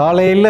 காலையில்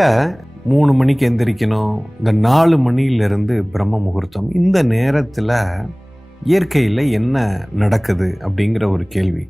மூணு மணிக்கு எந்திரிக்கணும். இந்த நாலு மணியிலிருந்து பிரம்ம முகூர்த்தம். இந்த நேரத்தில் இயற்கையில் என்ன நடக்குது அப்படிங்கிற ஒரு கேள்வி.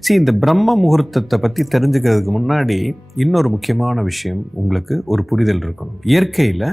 சரி இந்த பிரம்ம முகூர்த்தத்தை பற்றி தெரிஞ்சுக்கிறதுக்கு முன்னாடி இன்னொரு முக்கியமான விஷயம் உங்களுக்கு ஒரு புரிதல் இருக்கணும். இயற்கையில்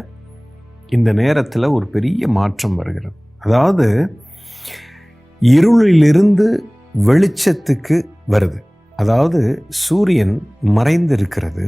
இந்த நேரத்தில் ஒரு பெரிய மாற்றம் வருகிறது. அதாவது இருளிலிருந்து வெளிச்சத்துக்கு வருது. அதாவது சூரியன் மறைந்திருக்கிறது.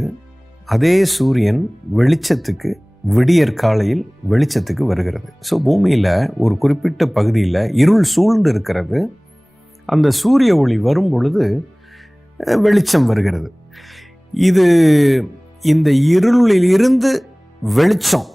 அதே சூரியன் வெளிச்சத்துக்கு விடியற் காலையில் வெளிச்சத்துக்கு வருகிறது. ஸோ பூமியில் ஒரு குறிப்பிட்ட பகுதியில் இருள் சூழ்ந்து இருக்கிறது. அந்த சூரிய ஒளி வரும் பொழுது வெளிச்சம் வருகிறது. இது இந்த இருளிலிருந்து வெளிச்சம்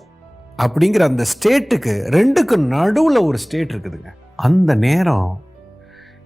அப்படிங்கிற அந்த ஸ்டேட்டுக்கு ரெண்டுக்கு நடுவில் ஒரு ஸ்டேட் இருக்குதுங்க. அந்த நேரம்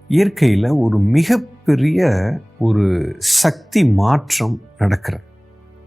இயற்கையில் ஒரு மிகப்பெரிய ஒரு சக்தி மாற்றம் நடக்கிறது.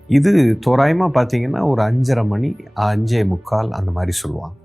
இது தோராயமாக பார்த்தீங்கன்னா ஒரு அஞ்சரை மணி அஞ்சே முக்கால் அந்த மாதிரி சொல்லுவாங்க.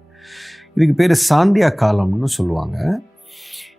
இதுக்கு பேர் சாந்தியா காலம்னு சொல்லுவாங்க.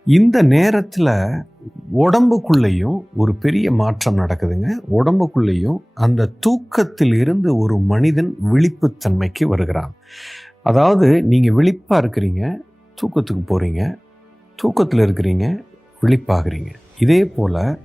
இந்த நேரத்தில் உடம்புக்குள்ளேயும் ஒரு பெரிய மாற்றம் நடக்குதுங்க. உடம்புக்குள்ளேயும் அந்த தூக்கத்தில் இருந்து ஒரு மனிதன் விழிப்புத்தன்மைக்கு வருகிறான். அதாவது நீங்கள் விழிப்பாக இருக்கிறீங்க தூக்கத்துக்கு போகிறீங்க தூக்கத்தில் இருக்கிறீங்க விழிப்பாகிறீங்க. இதே போல்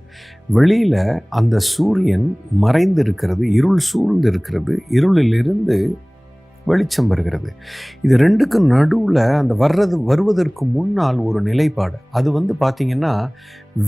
வெளியில் அந்த சூரியன் மறைந்து இருக்கிறது இருள் சூழ்ந்து இருக்கிறது இருளிலிருந்து வெளிச்சம் வருகிறது. இது ரெண்டுக்கும் நடுவில் அந்த வர்றது வருவதற்கு முன்னால் ஒரு நிலைப்பாடு. அது வந்து பார்த்திங்கன்னா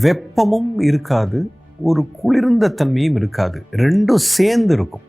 வெப்பமும் இருக்காது ஒரு குளிர்ந்த தன்மையும் இருக்காது. ரெண்டும் சேர்ந்து இருக்கும்.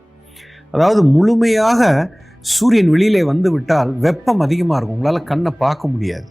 அதாவது முழுமையாக சூரியன் வெளியிலே வந்து விட்டால் வெப்பம் அதிகமாக இருக்கும். உங்களால் கண்ணை பார்க்க முடியாது.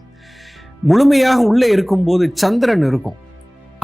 முழுமையாக உள்ளே இருக்கும்போது சந்திரன் இருக்கும்.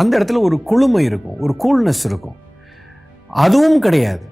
அந்த இடத்துல ஒரு குளுமை இருக்கும் ஒரு கூல்னஸ் இருக்கும். அதுவும் கிடையாது.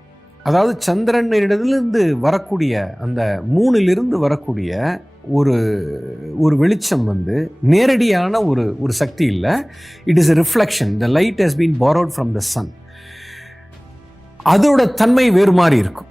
அதாவது சந்திரனிடத்திலிருந்து வரக்கூடிய அந்த மூணிலிருந்து வரக்கூடிய ஒரு ஒரு வெளிச்சம் வந்து நேரடியான ஒரு ஒரு சக்தி இல்லை. It is a reflection the light has been borrowed from the sun அதோட தன்மை வேறு மாதிரி இருக்கும்.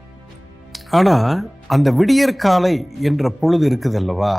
ஆனால் அந்த விடியற்காலை என்ற பொழுது இருக்குது அல்லவா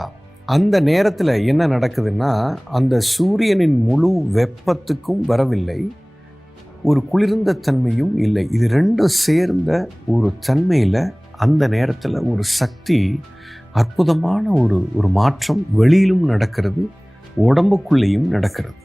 அந்த நேரத்தில் என்ன நடக்குதுன்னா அந்த சூரியனின் முழு வெப்பத்துக்கும் வரவில்லை. ஒரு குளிர்ந்த தன்மையும் இல்லை. இது ரெண்டும் சேர்ந்த ஒரு தன்மையில் அந்த நேரத்தில் ஒரு சக்தி அற்புதமான ஒரு ஒரு மாற்றம் வெளியிலும் நடக்கிறது உடம்புக்குள்ளேயும் நடக்கிறது.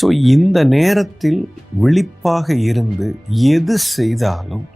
ஸோ இந்த நேரத்தில் விழிப்பாக இருந்து எது செய்தாலும்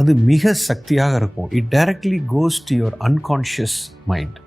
அது மிக சக்தியாக இருக்கும். It directly goes to your unconscious mind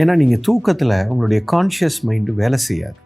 ஏன்னா நீங்கள் தூக்கத்தில் உங்களுடைய கான்ஷியஸ் மைண்டு வேலை செய்யாது.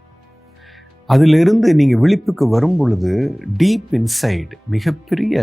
அதிலிருந்து நீங்கள் விழிப்புக்கு வரும் பொழுது டீப் இன்சைடு மிகப்பெரிய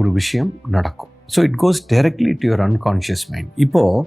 ஒரு விஷயம் நடக்கும். So it goes directly to your unconscious mind இப்போது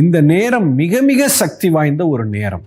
இந்த நேரம் மிக மிக சக்தி வாய்ந்த ஒரு நேரம்.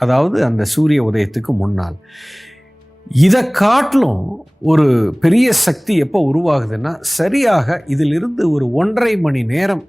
அதாவது அந்த சூரிய உதயத்துக்கு முன்னால். இதை காட்டிலும் ஒரு பெரிய சக்தி எப்போ உருவாகுதுன்னா சரியாக இதிலிருந்து ஒரு ஒன்றரை மணி நேரம்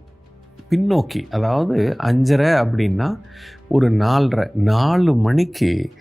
பின்னோக்கி அதாவது அஞ்சரை அப்படின்னா ஒரு நாலரை நாலு மணிக்கு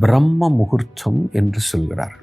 பிரம்ம முகூர்த்தம் என்று சொல்கிறார்.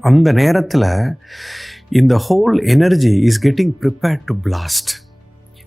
அந்த நேரத்தில் இந்த whole energy is getting prepared to blast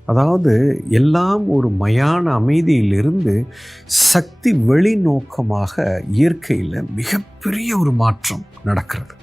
அதாவது எல்லாம் ஒரு மயான அமைதியிலிருந்து சக்தி வெளிநோக்கமாக இயற்கையில் மிகப்பெரிய ஒரு மாற்றம் நடக்கிறது.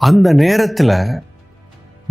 அந்த நேரத்தில்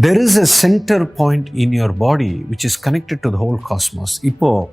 there is a centre point in your body which is connected to the whole cosmos இப்போது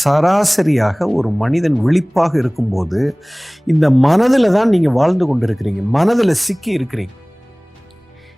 சராசரியாக ஒரு மனிதன் விழிப்பாக இருக்கும்போது இந்த மனதில் தான் நீங்கள் வாழ்ந்து கொண்டு இருக்கிறீங்க மனதில் சிக்கி இருக்கிறீங்க.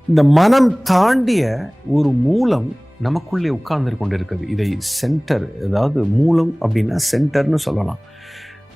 இந்த மனம் தாண்டிய ஒரு மூலம் நமக்குள்ளே உட்கார்ந்து கொண்டு இருக்குது இதை சென்டர் அதாவது மூலம் அப்படின்னா சென்டர்னு சொல்லலாம்.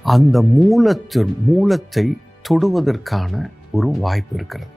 அந்த மூலத்து மூலத்தை தொடுவதற்கான ஒரு வாய்ப்பு இருக்கிறது.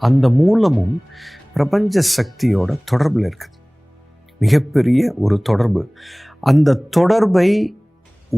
அந்த மூலமும் பிரபஞ்ச சக்தியோட தொடர்பில் இருக்குது. மிகப்பெரிய ஒரு தொடர்பு. அந்த தொடர்பை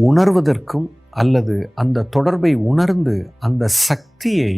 உணர்வதற்கும் அல்லது அந்த தொடர்பை உணர்ந்து அந்த சக்தியை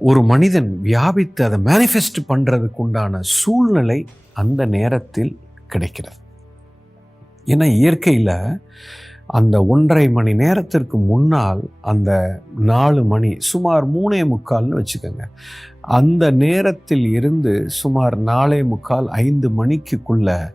ஒரு மனிதன் வியாபித்து அதை மேனிஃபெஸ்ட் பண்ணுறதுக்கு உண்டான சூழ்நிலை அந்த நேரத்தில் கிடைக்கிறது. ஏன்னா இயற்கையில் அந்த ஒன்றரை மணி நேரத்திற்கு முன்னால் அந்த நாலு மணி சுமார் மூணே முக்கால்னு வச்சுக்கோங்க. அந்த நேரத்தில் இருந்து சுமார் நாலே முக்கால் ஐந்து மணிக்குள்ள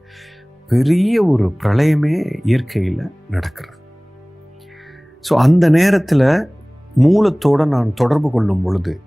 பெரிய ஒரு பிரளயமே இயற்கையில் நடக்கிறது. ஸோ அந்த நேரத்தில் மூலத்தோடு நான் தொடர்பு கொள்ளும் பொழுது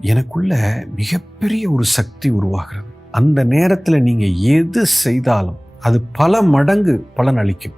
எனக்குள்ள மிகப்பெரிய ஒரு சக்தி உருவாகிறது. அந்த நேரத்தில் நீங்கள் எது செய்தாலும் அது பல மடங்கு பலன் அளிக்கும்.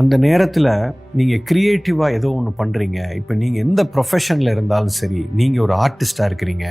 அந்த நேரத்தில் நீங்கள் க்ரியேட்டிவாக ஏதோ ஒன்று பண்ணுறீங்க இப்போ நீங்கள் எந்த ப்ரொஃபஷனில் இருந்தாலும் சரி நீங்கள் ஒரு ஆர்டிஸ்டாக இருக்கிறீங்க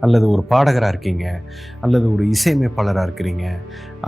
அல்லது ஒரு பாடகராக இருக்கீங்க அல்லது ஒரு இசையமைப்பாளராக இருக்கிறீங்க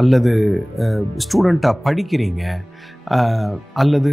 அல்லது ஸ்டூடெண்ட்டாக படிக்கிறீங்க அல்லது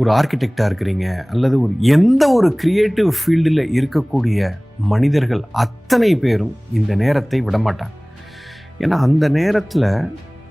ஒரு ஆர்கிடெக்டாக இருக்கிறீங்க அல்லது ஒரு எந்த ஒரு க்ரியேட்டிவ் ஃபீல்டில் இருக்கக்கூடிய மனிதர்கள் அத்தனை பேரும் இந்த நேரத்தை விடமாட்டாங்க. ஏன்னா அந்த நேரத்தில்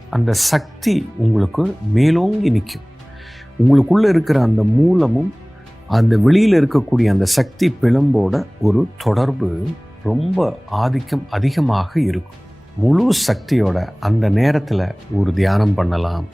அந்த சக்தி உங்களுக்கு மேலோங்கி நிற்கும். உங்களுக்குள்ளே இருக்கிற அந்த மூலமும் அந்த வெளியில் இருக்கக்கூடிய அந்த சக்தி பிளம்போட ஒரு தொடர்பு ரொம்ப ஆதிக்கம் அதிகமாக இருக்கும். முழு சக்தியோட அந்த நேரத்தில் ஒரு தியானம் பண்ணலாம்.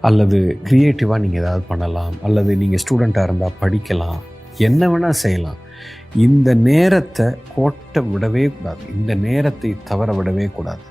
அல்லது க்ரியேட்டிவாக நீங்கள் ஏதாவது பண்ணலாம். அல்லது நீங்கள் ஸ்டூடெண்ட்டாக இருந்தால் படிக்கலாம். என்ன வேணால் செய்யலாம். இந்த நேரத்தை கோட்டை விடவே கூடாது. இந்த நேரத்தை தவற விடவே கூடாது.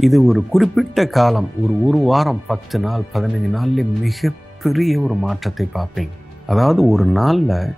இது ஒரு குறிப்பிட்ட காலம் ஒரு ஒரு வாரம் பத்து நாள் பதினஞ்சு நாளில் மிகப்பெரிய ஒரு மாற்றத்தை பார்ப்பீங்க. அதாவது ஒரு நாளில்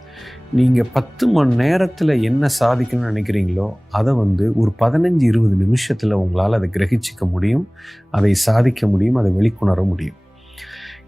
நீங்கள் பத்து மணி நேரத்தில் என்ன சாதிக்கணும்னு நினைக்கிறீங்களோ அதை வந்து ஒரு பதினஞ்சு இருபது நிமிஷத்தில் உங்களால் அதை கிரகிச்சிக்க முடியும் அதை சாதிக்க முடியும் அதை வெளிக்கொணர முடியும்.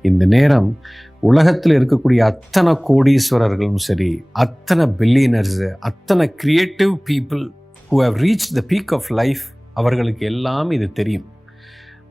இந்த நேரம் உலகத்தில் இருக்கக்கூடிய அத்தனை கோடீஸ்வரர்களும் சரி அத்தனை பில்லியனர்ஸு அத்தனை creative people who have reach the peak of life அவர்களுக்கு எல்லாம் இது தெரியும்.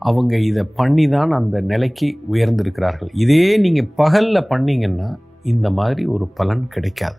அவங்க இதை பண்ணி தான் அந்த நிலைக்கு உயர்ந்திருக்கிறார்கள். இதே நீங்கள் பகலில் பண்ணிங்கன்னா இந்த மாதிரி ஒரு பலன் கிடைக்காது.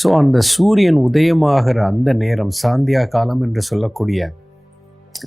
ஸோ அந்த சூரியன் உதயமாகிற அந்த நேரம் சாந்தியா காலம் என்று சொல்லக்கூடிய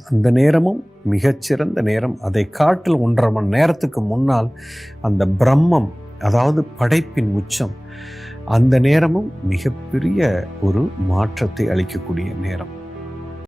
அந்த நேரமும் மிகச்சிறந்த நேரம். அதை காட்டில் ஒன்றரை மணி நேரத்துக்கு முன்னால் அந்த பிரம்மம் அதாவது படைப்பின் உச்சம் அந்த நேரமும் மிகப்பெரிய ஒரு மாற்றத்தை அளிக்கக்கூடிய நேரம்.